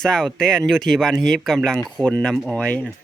เศร้าแต้นอยู่ที่บ้านฮีบกำลังคนน้ำอ้อยนะ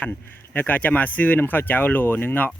อันแล้วก็จะมาซื้อน้ำข้าวเจ้าโลนึงเนาะ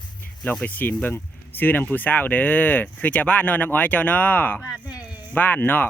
ลองไปชิมเบิงซื้อน้ำผู้เศร้าเด้อคือจะบ้านเนาะน้ำอ้อยเจ้าเนาะบ้านเนาะ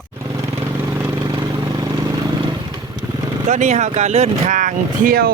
ตอนนี้เราก็เลื่อนทางเที่ยว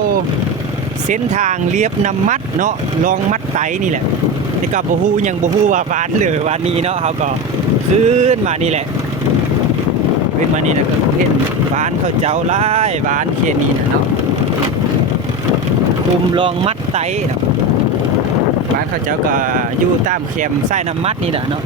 เส้นทางเลียบน้ำมัดเนาะลองมัดไตนี่แหละแต่ก็บ่ฮู้หยังบ่ฮู้ว่าบ้านเลยวันนี้เนาะเขาก็ขึ้นมานี่แหละ ขึ้นมานี่นะก็เห็นบ้านเขาเจ้าหลายบ้านเขตนี้นะเนาะคุมลองมัดไตนะบ้านเขาเจ้าก็อยู่ตามแคมไส้น้ำมัดนี่แหละเนาะ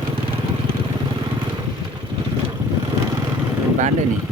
บ้านเลยนี่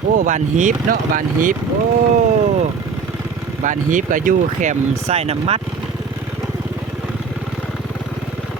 โอ้บ้านฮีบเนาะบ้านฮีบโอ้บ้านฮีบก็อยู่แคมไส้น้ำมัด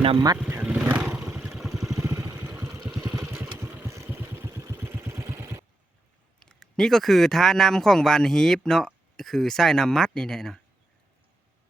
น้ำมัดทางนี้เนาะ นี่ก็คือท่าน้ำของบานฮีบเนาะคือไส้น้ำมัดนี่แหละเนาะ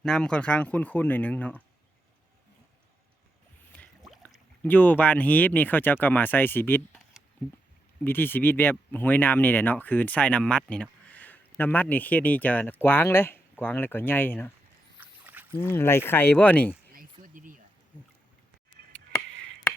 น้ำค่อนข้างคุ้นๆหน่อยนึงเนาะอยู่บ้านฮีบนี่เขาเจ้าก็มาใส่สีบิดวิธีชีวิตแบบห้วยน้ำนี่แหละเนาะคือใส่น้ำมัดนี่เนาะน้ำมัดนี่เขตนี้จะกว้างเลยกว้างเลยก็ใหญ่เนาะไหลไข่บ่นี่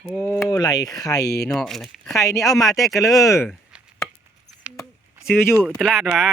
โอ้ไหลไข่เนาะไหลไข่นี่เอามาแต่กะเลย ซื้ออยู่ตลาดวะ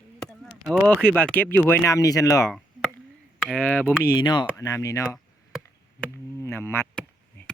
ซื้อตลาดโอ้คือบาเก็บอยู่ห้วยน้ำนี่ฉันหรอเออบ่มีเนาะน้ำนี่เนาะอืมน้ำมัดนี่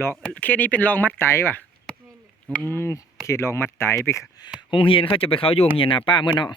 ลองเขตนี้เป็นลองมัดไตวะแม่นอืมเขตลองมัดไตไปค่ะโรงเรียนเขาจะไปเขาโยโรงเรียนนาป้าเมื่อเนาะ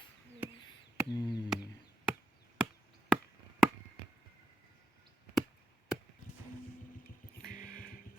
อืม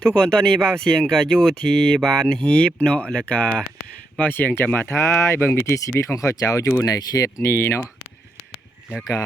ทุกคนตอนนี้บ่าวเสียงก็อยู่ที่บ้านฮีบเนาะแล้วก็ บ่าเสียงจะมาท้ายเบิ่งวิถีชีวิตของเขาเจ้าอยู่ในเขตนี้เนาะแล้วก็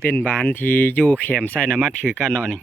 เป็นบ้านที่อยู่แคมไส้น้ำมัดคือกันเนาะนี่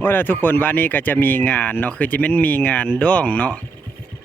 ว่าแล้วทุกคนบ้านนี้ก็จะมีงานเนาะคือจะเป็นมีงานดองเนาะ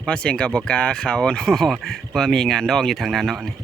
ว่าเสียงกับบกล้าเขาเนาะว่ามีงานดองอยู่ทางนั้นเนาะนี่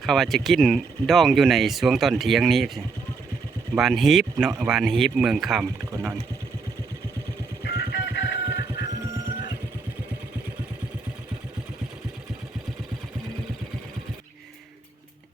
เขาว่าจะกินดองอยู่ในสวงตอนเทียงนี้ บ้านฮีบเนาะบ้านฮีบเมืองคำคนนาะนี่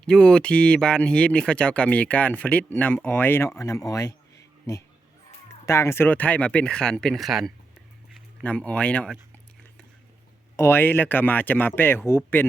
อยู่ที่บ้านฮีบนี่เขาเจ้าก็มีการผลิตน้ำอ้อยเนาะน้ำอ้อยนี่ต่างสุโรไทยมาเป็นขันเป็นขันนำอ้อยเนาะอ้อยแล้วก็มาจะมาแป้หูเป็น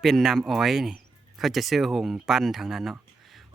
เป็นน้ำอ้อยนี่เขาจะซื้อหงปั้นทางนั้นเนาะ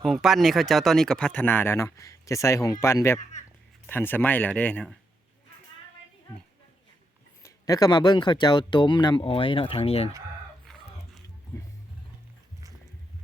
หงปั้นนี่เขาเจ้าตอนนี้ก็พัฒนาแล้วเนาะ จะใส่หงปั้นแบบทันสมัยแล้วเด้เนาะ แล้วก็มาเบิ้งเขาเจ้าต้มน้ำอ้อยเนาะทางนี้เอง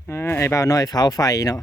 อ่าไอ้บ่าวน้อยเผาไฟเนาะ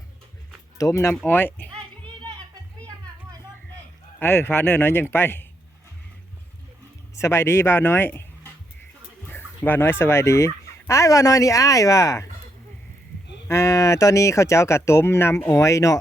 ต้มน้ำอ้อย เออฟาเนื้อน้อยยังไป สบายดีบ่าวน้อยบ่าวน้อยสบายดี อ้ายบ่าวน้อยนี่อ้ายว่ะ อ่าตอนนี้เขาเจ้ากับต้มน้ำอ้อยเนาะ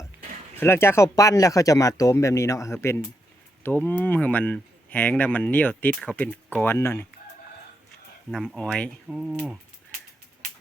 หลังจากเขาปั้นแล้วเขาจะมาต้มแบบนี้เนาะคือเป็นต้มคือมันแห้งแล้วมันเหนียวติดเขาเป็นก้อนเนาะนี่น้ำอ้อยโอ้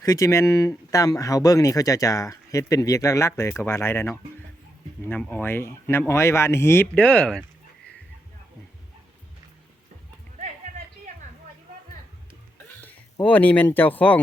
คือจิแมนตามเฮาเบิ้งนี่เขาจะจะเฮ็ดเป็นเวียกลักๆเลยก็ว่าไรได้เนาะน้ำอ้อยน้ำอ้อยหวานฮีบเด้อโอ้นี่มันเจ้าของ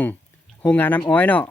โรงงานน้ำอ้อยเนาะ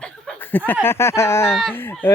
เอ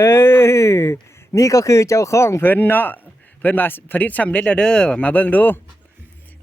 อนี่ก็คือเจ้าของเพิ่นเนาะเพิ่นมาผลิตสำเร็จแล้วเด้อมาเบิ่งดู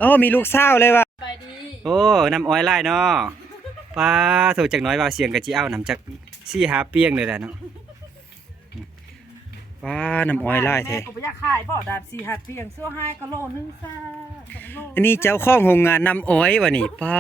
อ๋อมีลูกสาวเลยว่ะไปดีโอ้น้ำอ้อยไล่เนาะป้าโถจากน้อยว่าเสียงกะจิเอาน้ำจากซี่หาเปียงเลยแหละเนาะป้าน้ำอ้อยไล่แท้แม่ก็บ่อยากขายบ่ดาบสี่หัดเพียงเสื้อให้ก็โลนึงซ่าสองโลอันนี้เจ้าของโรงงานน้ำอ้อยวะนี่ป้า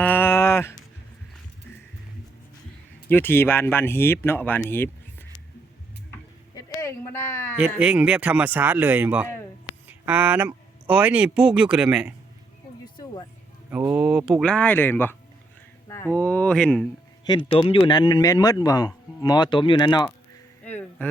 อยู่ที่บ้านบ้านฮีบเนาะบ้านฮีบเฮ็ดเองมานาเฮ็ดเองแบบธรรมชาติเลยบ่เอออ่าน้ำอ้อยนี่ปลูกอยู่กันเลยแม่ปลูกอยู่สวนโอ้ปลูกหลายเลยบ่ลายโอ้เห็นเห็นต้มอยู่นั้นมันแม่นหมดบ่หมอต้มอยู่นั้นเนาะ เออเอ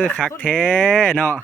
อคักแท้เนาะ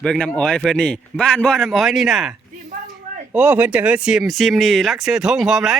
เบิ่งน้ำอ้อยเพิ่นนี่ บ้านบ่น้ำอ้อยนี่น่ะ ดีมากเลยโอ้เพิ่นจะเฮ็ดซิมซิมนี่รักเสื้อทงหอมไร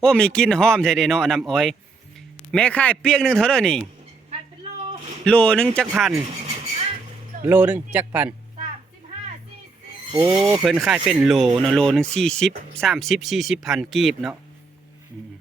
โอ้มีกลินหอมใช่เด้เนาะน้ำอ้อย แม่ขายเปียงหนึงเท่าเด้อนี่ขายเป็นโลโลหนึงจักพัน โลหนึงจักพัน สามสิบห้าสี่สิบโอ้เพิ่นขายเป็นโลเนาะโลหนึง40 30 40พันกีบเนาะอืม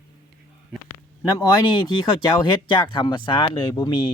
น้ำอ้อยนี่ที่เขาเจ้าเฮ็ดจากธรรมชาติเลยบ่มี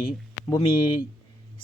บ่มี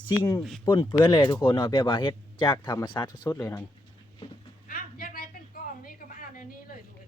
สิ่งปนเปื้อนเลยทุกคนเนาะแบบว่าเฮ็ดจากธรรมชาติสดๆเลยเนาะ อ้าวอยากได้เป็นกล่องนี่ก็มาเอาในนี้เลยด้วย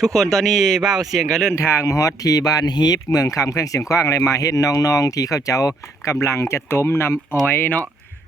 ทุกคนตอนนี้บ้าวเสียงก็เดินทางมาฮอดที่บ้านฮีบเมืองคำเครื่องเสียงขว้างเลยมาเห็นน้องๆ ที่เขาเจ้ากำลังจะต้มน้ำอ้อยเนาะ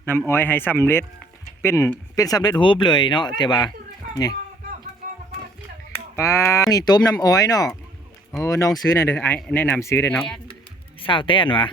น้ำอ้อยให้สำเร็จเป็นเป็นสำเร็จรูปเลยเนาะแต่ว่านี่ปลานี่ต้มน้ำอ้อยเนาะโอ้น้องซื้อหน่อยเด้อไอ้แนะนำซื้อเด้อเนาะเศร้าแต้นวะ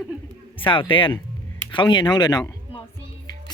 เศร้าแต้นเขาเฮียนห้องเด้อเนาะหมอซี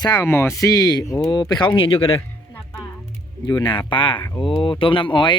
เศร้าหมอซี่โอ้ไปเขาเฮียนอยู่กันเลยนาปา อยู่หน้าป้า โอ้ต้มน้ำอ้อย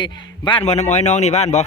บ้านบ่น้ำอ้อยน้องนี่บ้านบ่ห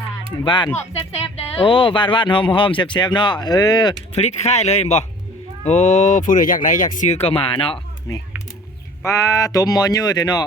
วานบ้าน หอมแซ่บๆเด้อ โอ้บ้านบ้านหอมหอมๆแซ่บๆเนาะ เออ ผลิตค่ายเลยบ่โอ้ผู้ใดอยากได้อยากซื้อก็มาเนาะ นี่ป้าต้มหมอเยอะเถอะเนาะ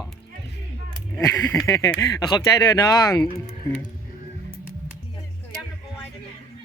ขอบใจเด้อน้อง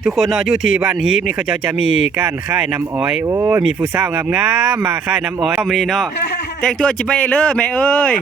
ทุกคนเนาะอยู่ที่บ้านฮีบนี่เขาเจะจะมีการค่ายน้ำอ้อย โอ้ยมีผู้สาวงามๆมาค่ายน้ำอ้อยมื้อนี้เนาะ แต่งตัวจิไปเลยแม่เอ้ย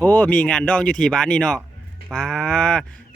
โอ้ มีงานดองอยู่ที่บ้านนี่เนาะป้า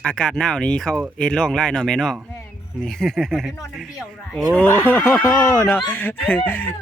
อากาศหนาวนี้เขาเอ็นร้องไล่เนาะแม่เนาะแม่นนี่ไปนอนน้ำเดียวไรโอ้เนาะ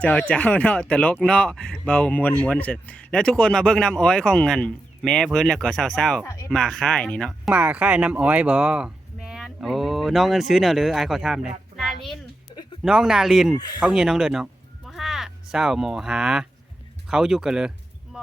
เจ้าเจ้าเนาะตลกเนาะเบามวนมวนเสร็จแล้วทุกคนมาเบิ่งน้ำอ้อยของเงินแม่เพิ่นแล้วก็เศร้าๆมาค่ายนี่เนาะมาค่ายน้ำอ้อยบ่แม่นโอ้น้องเอิ้นซื้อแนวหรืออายขอถามเลยนาลินน้องนาลินเขาเฮียนน้องเด้อน้องมห้าเศร้าหมอหา เขาอยู่กันเลยม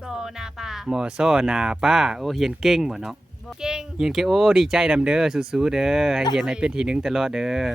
โดนาปาหมอซ้อนาป้า โอ้เฮียนเก่งบ่เนาะเก่งเฮียนเก่งโอ้ดีใจนำเด้อสู้ๆเด้อให้เฮียนให้เป็นที่หนึ่งตลอดเด้อ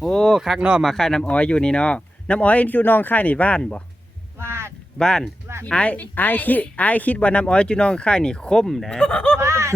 โอ้คักเนาะมาค่ายน้ำอ้อยอยู่นี่เนาะน้ำอ้อยอยู่น้องค่ายนี่บ้านบ่วาดบ้านวาดไอ้ไอ้คิดไอ้คิดว่าน้ำอ้อยจุน้องค่ายนี่คมนะ วาด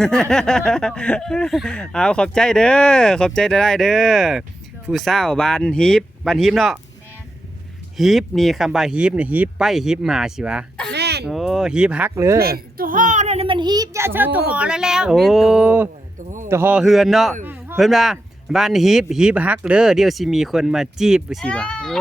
เอาขอบใจเด้อขอบใจได้เด้อผู้สาวบ้านฮีบบ้านฮีบเนาะแม่น ฮีบนี่คำว่าฮีบนี่ฮีบไปฮีบมาสิวะแม่นโอ้ฮีบฮักเลยตัวห่อนั่นน่ะมันฮีบอย่าเชิญตัวห่อแล้วแล้วโอ้ตัวหอเฮือนเนาะเพิ่นว่าบ้านฮีบฮีบฮักเด้อเดี๋ยวสิมีคนมาจีบสิวะโอ้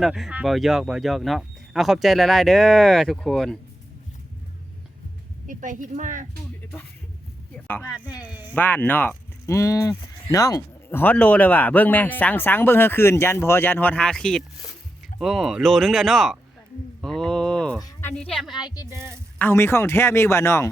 เนาะเบายอกเบายอกเนาะเอาขอบใจหลายๆเด้อทุกคนฮิบไปฮิบมาวาดแท้บ้านเนาะอืมน้องฮอตโลเลยว่ะเบิ่งแม่สังสังเบิ่งเฮาคืนยันพอยันฮอตหาขีด โอ้โลนึงเด้อเนาะโอ้อันนี้แถมให้อายกินเด้อเอามีของแท้มีอีกบ่น้อง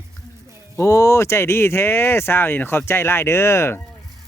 โอ้ใจดีแท้สาวนี่ขอบใจหลายเด้อ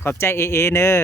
ขอบใจเอเอเด้อ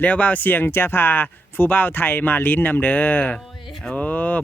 แล้วบ่าวเสียงจะพาผู้บ่าวไทยมาลิ้นนำเด้อโอ้ยโอ้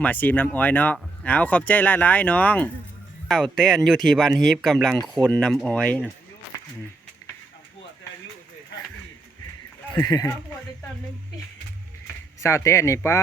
มาซีมน้ำอ้อยเนาะเอาขอบใจหลายๆน้องเต้าเต้นอยู่ที่บ้านฮีบกำลังคนน้ำอ้อยนะ สาวเต้นนี่ป้า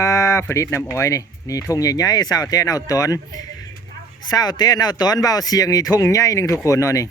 ผลิตน้ำอ้อยนี่นี่ทงใหญ่ๆสาวเต้นเอาตอนสาวเต้นเอาตอนเบาเสียงนี่ทงใหญ่หนึ่งทุกคนเนาะนี่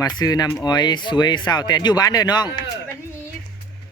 มาซื้อน้ำอ้อยสวยสาวเต้นอยู่บ้านเด้อน้อง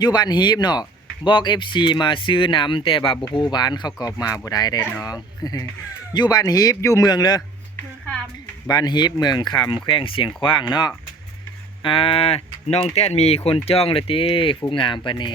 อยู่บ้านฮีบเนาะบอก FC มาซื้อน้ำแต่บาบ่ฮู้บ้านเขาก็มาบ่ได้ได้น้อง อยู่บ้านฮีบอยู่เมืองเลย บ้านฮิปเมืองคำแขวงเสียงขว้างเนาะอ่าน้องแต้นมีคนจ้องเลยติผู้งามปานนี้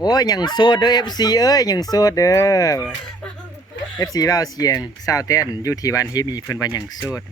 โอ้ยยังโสดเด้อ FC เอ้ยยังโสดเด้อ FC เว้าเสียงสาวแต้นอยู่ที่บ้านฮิปมีเพิ่นว่ายังโสด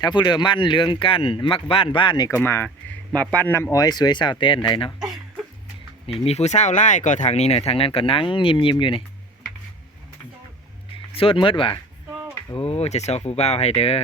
ถ้าผู้เหลือมั่นเรื่องกันมักบ้านบ้านนี่ก็มา มาปั้นน้ำอ้อยสวยสาวแต้นได้เนาะนี่มีผู้สาวไล่ก็ทางนี้หน่อยทางนั้นก็นั่งยิ้มๆอยู่นี่โสดหมดว่ะโตโอ้จะซอฟูบ่าวให้เด้อ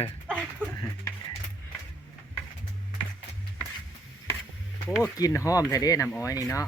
โอ้กินหอมแท้เด้น้ำอ้อยนี่เนาะ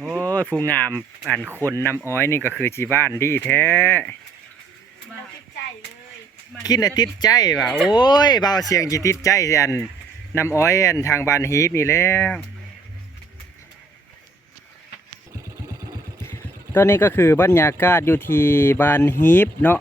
โอ้ยผู้งามอันคนน้ำอ้อยนี่ก็คือจีบ้านดีแท้มาติดใจเลยกินน่ะติดใจว่ะโอ้ยเบาเสียงจิติดใจสิอันน้ำอ้อยอันทางบ้านฮีบนี่แหล้ว ตอนนี้ก็คือบรรยากาศอยู่ที่บ้านฮีบเนาะ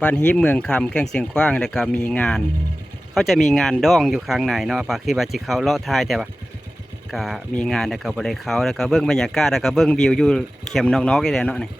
บ้านฮีบเมืองคำแข้งเสียงขว้างแล้วก็มีงาน เขาจะมีงานด้องอยู่ข้างในเนาะปากที่บาจิเขาเลาะทายแต่ว่าก็มีงานแล้วก็บริเขาแล้วก็เบิ้งบรรยากาศแล้วก็เบิ้งวิวอยู่เข็มนอกๆอีแหละเนาะนี่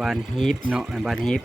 บ้านฮีบเนาะบ้านฮีบ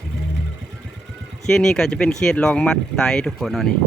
เขตนี้ก็จะเป็นเขตรองมัดไตทุกคนเนาะนี่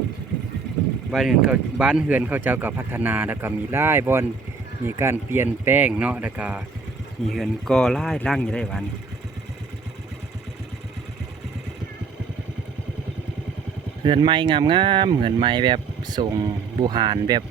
บ้านเฮือนเขาบ้านเฮือนเขาเจ้าก็พัฒนาแล้วก็มีหลายบอน มีการเปลี่ยนแป้งเนาะแล้วก็มีเหือนกอหลายหลังอยู่ได้บ้านเหือนไม้งามงามเหือนไม้แบบทรงบูหานแบบ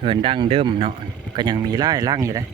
เหือนดั้งเดิมเนาะก็ยังมีหลายหลังอยู่ได้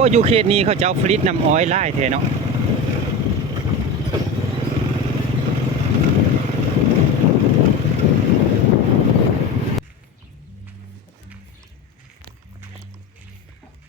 อ้อยู่เขตนี้เขาจะเอาฟลิตน้ำอ้อยไล่เทเนาะ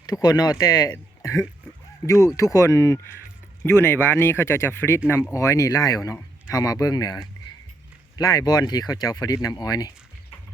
ทุกคนเนาะแต่อยู่ทุกคนอยู่ในบ้านนี้เขาจะจะฟลิตน้ำอ้อยนี่ไล่เอาเนาะเฮามาเบิ่งเนี่ยไล่บอนที่เขาจะเอาฟลิตน้ำอ้อยนี่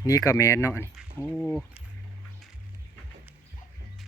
นี่ก็แม่นเนาะนี่โอ้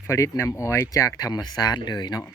ผลิตน้ำอ้อยจากธรรมชาติเลยเนาะ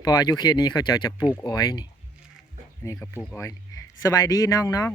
เพราะว่ายู่เขตนี้เขาเจ้าจะปลูกอ้อยนี่นี่ก็ปลูกอ้อย สบายดีน้องน้อง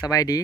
สบายดี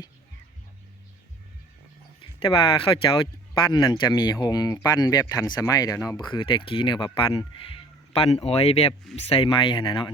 แต่ว่าเขาเจ้าปั้นนั่นจะมีหงปั้นแบบทันสมัยแล้วเนาะคือแต่กี้เนื้อว่าปั้นปั้นอ้อยแบบใส่ไม้หั่นน่ะเนาะ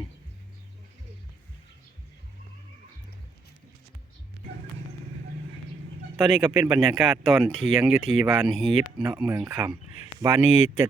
ตอนนี้ก็เป็นบรรยากาศตอนเที่ยงอยู่ที่วานฮีบเนาะเมืองคำ วานนี้จะ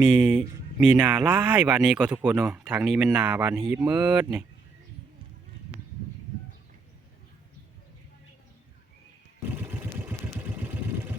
มีมีนาหล่ายวานนี้ก็ทุกคนเนาะทางนี้เป็นนาวานฮีบเมิดนี่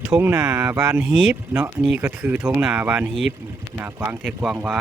ทงนาวานฮีบเนาะนี่ก็คือทงนาวานฮีบนากว้างเทกว้างว่า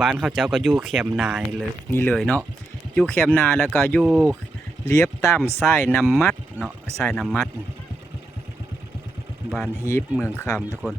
บ้านเขาเจ้าก็อยู่แคมนาเลยนี่เลยเนาะอยู่แคมนาแล้วก็อยู่เลียบตามไสายน้ำมัดเนาะไสายน้ำมัดบ้านฮีบเมืองคำทุกคน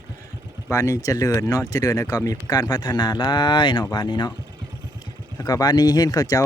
บ้านนี้เจริญเนาะเจริญแล้วก็มีการพัฒนาหลายเนาะบ้านนี้เนาะแล้วก็บ้านนี้เห็นเขาเจ้า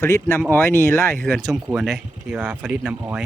ผลิตน้ำอ้อยนี่หลายเหือนสมควรเลยที่ว่าผลิตน้ำอ้อย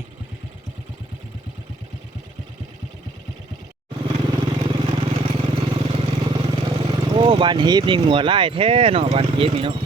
โอ้บ้านฮีบนี่งัวหลายแท้เนาะบ้านฮีบนี่เนาะ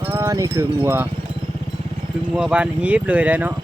อ่านี่คืองัว คืองัวบ้านฮีบเลยได้เนาะ